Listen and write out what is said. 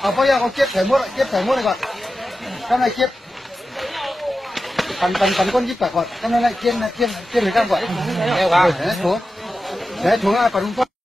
เอาพ่อยาเอาเก็บใส่หมดเก็บใส่หมดเลยก่อนข้างในเก็บปันปันปันก้นยิบก่อนข้างในเก็บนะเก็บเก็บในข้งก่อนแล้วเดี๋ยวถุงเดี๋ยวถุงอะปันถุง